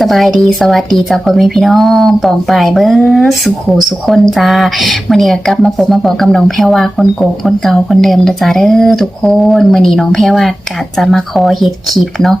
สบายดีสวัสดีจ้าพ่อแม่พี่น้องปองปลายเบิร์สุขูสุขคนจ้ามื่อนี้กลับมาพบมาพบกับน้องแพรว่าคนโกคนเก่าคนเดิมเด้อจ้าเด้อทุกคนมื่อนี้น้องแพรว่ากะจะมาขอเฮ็ดคลิปเนาะ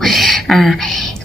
อ่า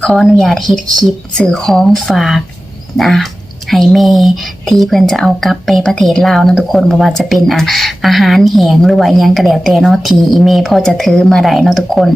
ขออนุญาตเฮ็ดคลิปสื่อของฝากอ่าให้แม่ที่เพิ่อนจะเอากลับไปประเทศลาวนะทุกคนบ่ว่าจะเป็นอะอาหารแห้งหรือว่ายังก็แล้วแต่เนาะทีอีเมพ่อจะถือมาได้เนาะทุกคน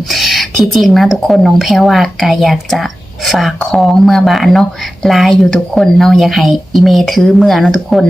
ที่จริงนะทุกคนน้องแพรว่ากะอยากจะ ฝากของเมื่อบานเนาะลายอยู่ทุกคนเนาะอยากให้อีเมถือเมื่อเนาะทุกคน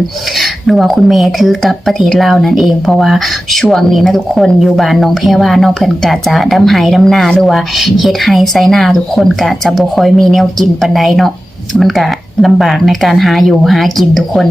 หรือว่าคุณเมถือกับประเทศลาวนั่นเอง เพราะว่าช่วงนี้นะทุกคนอยู่บ้านน้องแพรว่าเนาะเพิ่นกะจะดำไห้ดำนาหรือว่าเฮ็ดไห้ไซนาทุกคนกะจะบ่ค่อยมีแนวกินปานใดเนาะมันกะลำบากในการหาอยู่หากินทุกคน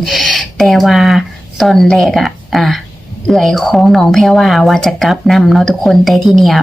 แต่ว่าตอนแรกอะอะ เอื่อยของน้องแพรว่าว่าจะกลับนำเนาะทุกคนแต่ที่เนี่ย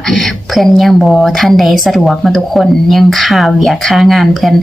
เพื่อนยังบอท่านใดสะดวกมาทุกคนยังข่าวอยากค่างานเพื่อน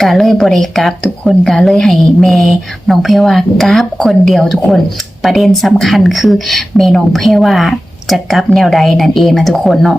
ก็เลยบริกลับทุกคนก็เลยให้แม่น้องแพรว่ากลับคนเดียวทุกคนประเด็นสำคัญคือแม่น้องแพรว่าจะกลับแนวใดนั่นเองนะทุกคนเนาะ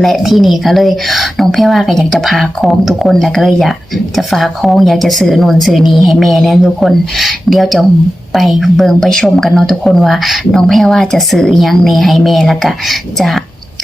และที่นี่ก็เลยน้องแพรว่าก็อยากจะพาคล้องทุกคนแล้วก็เลยอยากจะฝากคล้องอยากจะซื้อนูนซื้อนี้ให้แม่เนี่ยทุกคนเดี๋ยวจะไปเบิ่งไปชมกันเนาะทุกคนว่า น้องแพรว่าจะซื้อยังแหน่ให้แม่แล้วก็จะ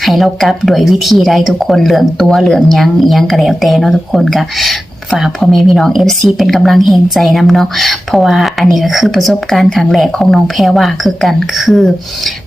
ให้เรากลับด้วยวิธีใดทุกคนเหลืองตัวเหลืองยังยังก็แล้วแต่เนาะทุกคนก็ฝากพ่อแม่พี่น้อง FC เป็นกำลังแห่งใจนำเนาะเพราะว่าอันนี้ก็คือประสบการณ์ครั้งแรกของน้องแพรว่าคือกันคือ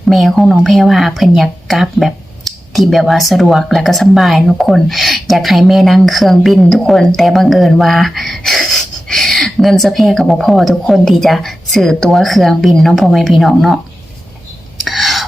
แม่ของน้องแพรว่าเพิ่นอยากกลับแบบ ที่แบบว่าสะดวกและก็สบายทุกคน อยากให้แม่นั่งเครื่องบินทุกคน แต่บังเอิญว่า เงินสะเพกับพ่อทุกคนที่จะซื้อตัวเครื่องบินเนาะพ่อแม่พี่น้องเนาะ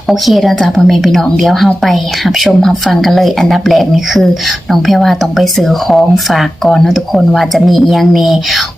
โอเคเราจะพ่อแม่พี่น้องเดี๋ยวเฮาไปรับชมรับฟังกันเลย อันดับแรกนี่คือน้องแพรว่าต้องไปซื้อของฝากก่อนเนาะทุกคนว่าจะมีอียังแน่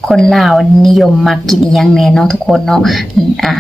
คนลาวนิยมมักกินอียังแน่เนาะทุกคนเนาะอะ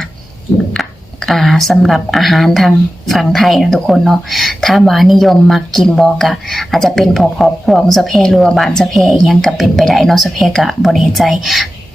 อ่าสำหรับอาหารทางฝั่งไทยนะทุกคนเนาะถ้าว่านิยมมักกินบอกะอาจจะเป็นพอครอบครัวของสะเพรือว่าบ้านสะเพอีหยังกับเป็นไปได้เนาะสะเพกะบริใจ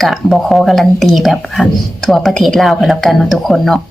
กะบขอการันตีแบบว่าทั่วประเทศลาวกันแล้วกันเนาะทุกคนเนาะ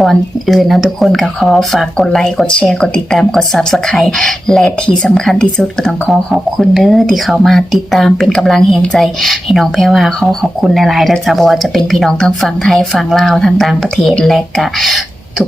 ก่อนอื่นนะทุกคนก็ขอฝากกดไลค์กดแชร์กดติดตามกด Subscribe และที่สำคัญที่สุดก็ต้องขอขอบคุณเด้อที่เขามาติดตามเป็นกำลังแห่งใจให้น้องแพรว่าขอขอบคุณหลายๆแล้วจ้ะบ่ว่าจะเป็นพี่น้องทั้งฝั่งไทยฝั่งลาวทั้งต่างประเทศและกะ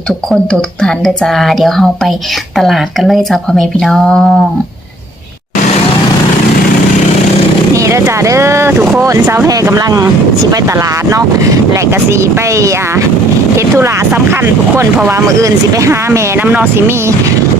ทุกๆคนทุกๆท่านเด้อจ้าเดี๋ยวเฮาไปตลาดกันเลยจ้าพ่อแม่พี่น้อง อจ้าเด้อทุกคนสาวแพรกำลังสิไปตลาดเนาะและก็สิไปอ่าเฮ็ดธุระสำคัญทุกคนเพราะว่ามืออื่นสิไปหาแม่น้ำนอสิมี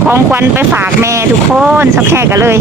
ของขวัญไปฝากแม่ทุกคนสาวแพรก็เลย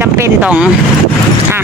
จำเป็นต้องอะ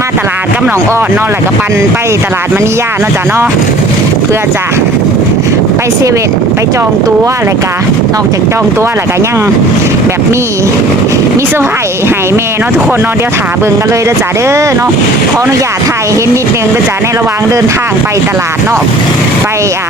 มาตลาดกับน้องอ้อนเนาะแล้วก็ปันไปตลาดมณียาเนาะจ้าเนาะเพื่อจะไปเซเว่นไปจองตัวแล้วก็นอกจากจองตัวแล้วก็ยัง แบบมีมีเสื้อผ้าให้แม่เนาะทุกคนเนาะเดี๋ยวถาเบิงกันเลยเด้อจ้าเด้อเนาะขออนุญาตถ่ายเห็นนิดนึงเด้อจ้าในระหว่างเดินทางไปตลาดเนาะไปอะ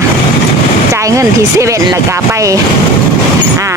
จ่ายเงินที่เซเว่นแล้วก็ไปอ่า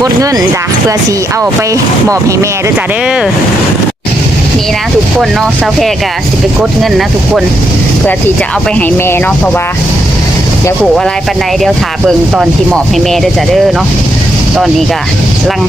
กดเงินจ้ะเพื่อสีเอาไปมอบให้แม่เด้อจ้าเด้อนี่นะทุกคนเนาะเซาแพรกะสิไปกดเงินนะทุกคนเพื่อที่จะเอาไปให้แม่เนาะเพราะว่าเดี๋ยวผูกอะไรปันใดเดี๋ยวถาเบิงตอนที่หมอบให้แม่เด้อจ้ะเด้อเนาะ ตอนนี้ก็ลัง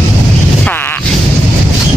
ถา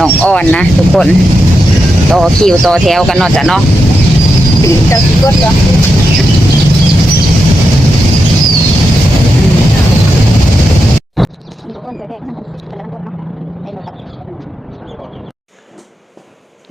น้องอ่อนนะทุกคน ต่อคิวต่อแถวกันเนาะจ้ะเนาะจะกดเหรอ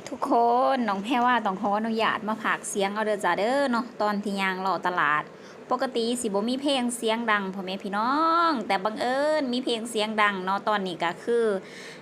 ทุกคนน้องแพรว่าต้องขออนุญาตมาผากเสียงเอาเด้อจ้าเด้อเนาะตอนที่ยางรอตลาด ปกติสิบ่มีเพลงเสียงดังพ่อแม่พี่น้อง แต่บังเอิญมีเพลงเสียงดังเนาะตอนนี้ก็คือ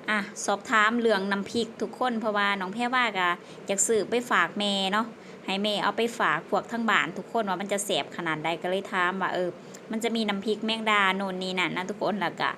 อะสอบถามเรื่องน้ำพริกทุกคนเพราะว่าน้องแพรว่าก็อยากซื้อไปฝากแม่เนาะให้แม่เอาไปฝากพวกทั้งบ้านทุกคนว่ามันจะแสบขนาดใดก็เลยถามว่าเออมันจะมีน้ำพริกแมงดาโนนนี่นั่นนะทุกคนแล้วก็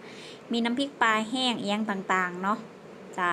มีน้ำพริกปลาแห้งเอียงต่างๆเนาะจ้า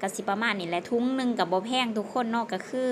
กสิประมาณนี้แหละทุงหนึ่งกับบ่แพงทุกคนเนาะก็คือ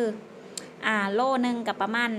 อ่าโลหนึ่งกับประมาณ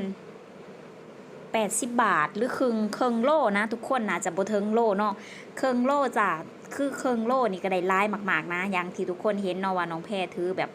80 บาท หรือครึ่งครึ่งโลนะทุกคนนะจะบ่เทิงโลเนาะครึ่งโลจ้ะคือครึ่งโลนี่ก็ได้ลายมากๆนะอย่างที่ทุกคนเห็นเนาะว่าน้องแพรถือแบบ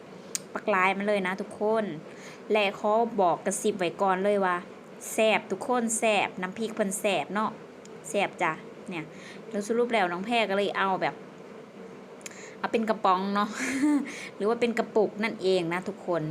ปักลายมาเลยนะทุกคน และขอบอกกระซิบไว้ก่อนเลยว่าแซ่บทุกคนแซ่บน้ำพริกเพิ่นแซ่บเนาะแซ่บจ้ะเนี่ยแล้วสรุปแล้วน้องแพรก็เลยเอาแบบเอาเป็นกระป๋องเนาะหรือว่าเป็นกระปุกนั่นเองนะทุกคน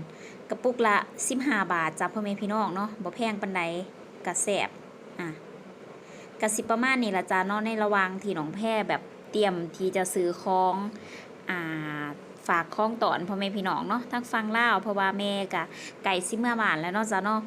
กระปุกละ 15 บาทจ้าพ่อแม่พี่น้องเนาะบ่แพงปานใด กระแสบอะกระสิประมาณนี้ละจ้าเนาะในระว่างที่น้องแพรแบบเตรียมที่จะซื้อของอ่าฝากของตอนพ่อแม่พี่น้องเนาะทั้งฟังเล่าเพราะว่าแม่กะไก่ซิเมื่อบานแล้วเนาะจ้าเนาะ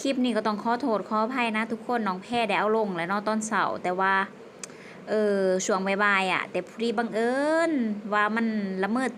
คลิปนี้ก็ต้องขอโทษขออภัยนะ ทุกคนน้องแพรได้เอาลงแล้วเนาะตอนเสาร์แต่ว่าเออช่วงบายๆอะ แต่พอดีบังเอิญว่ามันละเมิด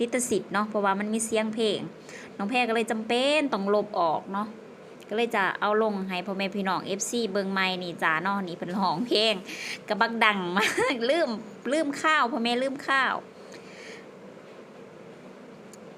ลิขสิทธิ์เนาะเพราะว่ามันมีเสียงเพลง น้องแพรก็เลยจำเป็นต้องลบออกเนาะ ก็เลยจะเอาลงให้พ่อแม่พี่น้อง FC เบิงไม่นี่จ้าเนาะนี่เพิ่นร้องเพลงกระบักดังมากลืมลืมข้าวพ่อแม่ลืมข้าว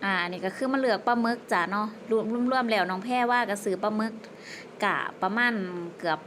อ่านี่ก็คือมาเลือกปลาหมึกจ้าเนาะรวมรวมๆแล้วน้องแพรว่าก็ซื้อปลาหมึกกะประมาณเกือบ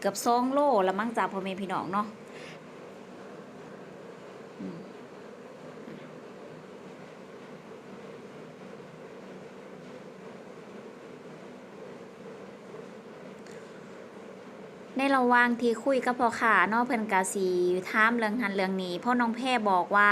เกือบสองโลละมั้งจ้าพ่อแม่พี่น้องเนาะ ในระหว่างที่คุยกับพ่อค้าเนาะเพิ่นกาสีถามเรื่องหันเรื่องนี้พราะน้องแพรบอกว่า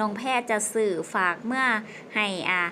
น้องแพรจะสื่อฝากเมื่อให้อ่า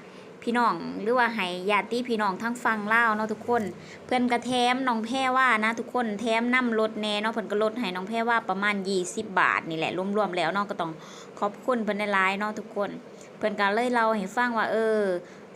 พี่น้องหรือว่าให้ญาติพี่น้องทั้งฟังเล่าเนาะทุกคน เพื่อนกระแถมน้องแพรว่านะทุกคนแถมน้ำลดแน่เนาะเพิ่นก็ลดให้น้องแพรว่าประมาณ 20 บาทนี่แหละรวมๆแล้วเนาะก็ต้องขอบคุณเพิ่นในไลน์เนาะทุกคน เพิ่นก็เลยเล่าให้ฟังว่า เออ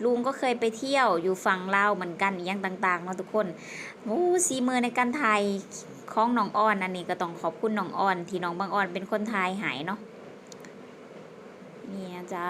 ลุงก็เคยไปเที่ยวอยู่ฝั่งลาวเหมือนกันอย่างต่างๆเนาะทุกคนโอ้สีมือในการถ่าย ของน้องอ้อนอันนี้ก็ต้องขอบคุณน้องอ้อนที่น้องบางอ้อนเป็นคนทายหายเนาะนี่นะจ๊ะ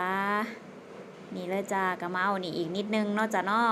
นี่เลยจ้าก็มาเอานี่อีกนิดนึงเนาะจ้าเนา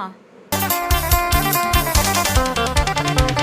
ะ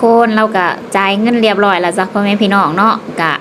คนเราก็จ่ายเงินเรียบร้อยแล้วจ้ะพ่อแม่พี่น้องเนาะกะ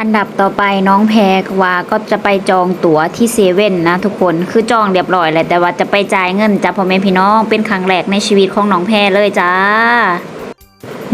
อันดับต่อไปน้องแพรว่าก็จะไปจองตั๋วที่เซเว่นนะทุกคนคือจองเรียบร้อยแล้วแต่ว่าจะไปจ่ายเงินจ้ะพ่อแม่พี่น้องเป็นครั้งแรกในชีวิตของน้องแพรเลยจ้า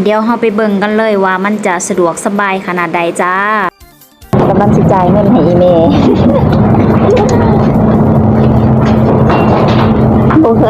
เดี๋ยวเราไปเบิ่งกันเลยว่ามันจะสะดวกสบายขนาดใดจ้ากำลังสิจ่ายเงินให้อีเมย์บ่เค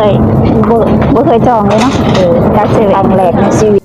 บ่บ่เคยจองเลยเนาะเออจักสิครั้งแรกในชีวิต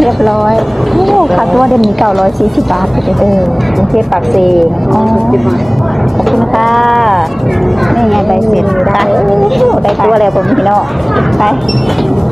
เรียบร้อยโอ้ค่ะตัวเดือนนี้เก้าร้อยสี่สิบบาทเออกรุงเทพปากเซงอ๋อขอบคุณค่ะนี่ไงใบเสร็จได้ได้ตัวแล้วผมพี่น้องไป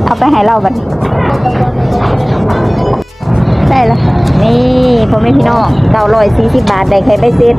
เอาไปให้เราบัดนี้ได้แล้วนี่ ผมไม่พี่น้องเก้าร้อยสี่สิบบาทได้ใครใบเสร็จ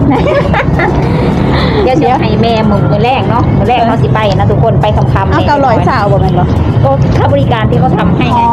เดี๋ยวจะให้แม่หมึงมือแรกเนาะมือแรกเขาสิไปนะทุกคนไปคำๆเอาเก้าร้อยสาวบ่แม่นบ่ก็ค่าบริการที่เขาทำให้อ๋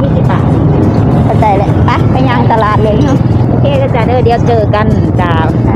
ไงอยี่สิบบาทเข้าใจเลยไปไปย่างตลาดเลยเนาะโอเคก็จะเด้อเดี๋ยวเจอกันจ้าอ่า